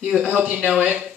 You, I hope you know it.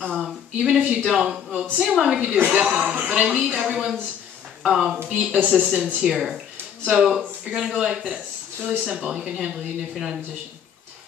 Um, even if you don't, well, sing along if you do, definitely. But I need everyone's um, beat assistance here. So you're going to go like this. It's really simple. You can handle it even if you're not a musician.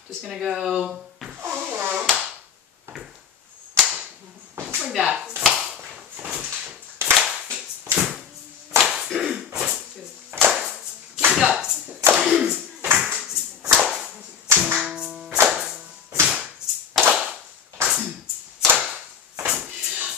Just going to go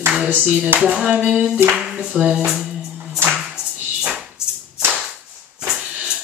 I've never seen a diamond in the flesh.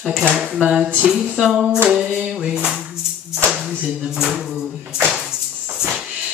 I cut my teeth on wearing rings in the movies.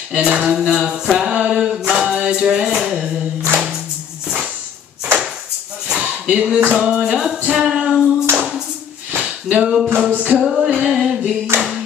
And I'm not proud of my dress. In the torn up town, no postcode envy.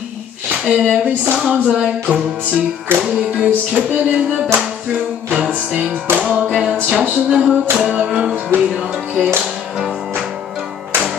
And every song's like gold teeth, gray goose tripping in the bathroom, bloodstains, ball gowns, trash in the hotel rooms. We don't care.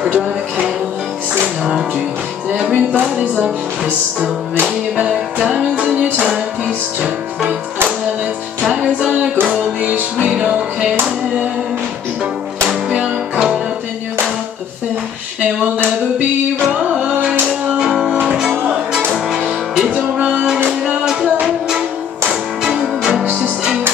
We're driving Cadillacs in our dreams, and everybody's like crystal Maybach, diamonds in your timepiece, planes, islands, tigers on a gold leash. We don't care.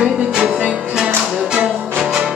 Different kind of.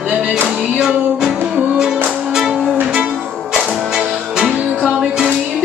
Let me be your ruler. You call me Bee, and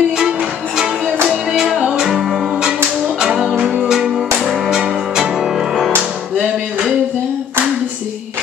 baby I'll rule, I'll rule. Let me live that fantasy.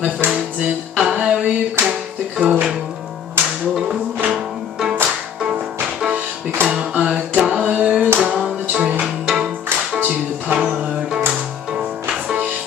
My friends and I, we've cracked the code.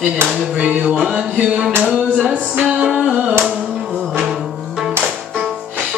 Everyone who knows us knows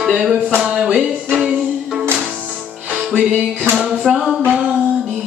They we're fine with this. We didn't come from money.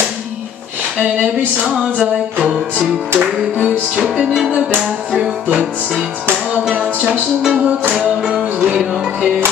And every song's like gold tooth, gray goose, tripping in the bathroom, bloodstains, ball gowns, trash in the hotel rooms. We don't care.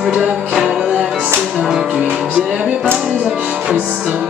We're driving Cadillacs in our dreams, and everybody's like crystal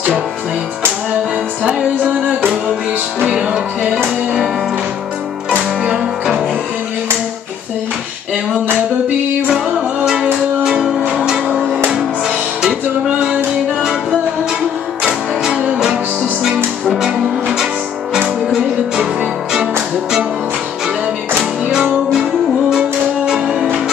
jet planes, islands, tires on a gold leash. We don't care. We up in your love and we'll never be royals. It don't run in our blood. The Cadillacs just ain't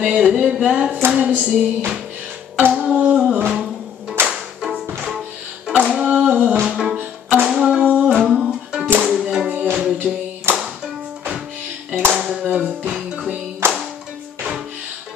Let me live that fantasy. Oh, oh, oh, bigger than we ever dreamed. And I'm in love being queen.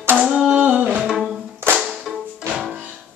Oh,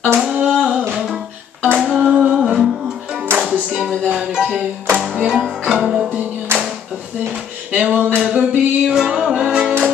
oh, oh, love this game without a care. We are caught up in your love affair, and we'll never be royals.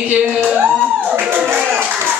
Thank you.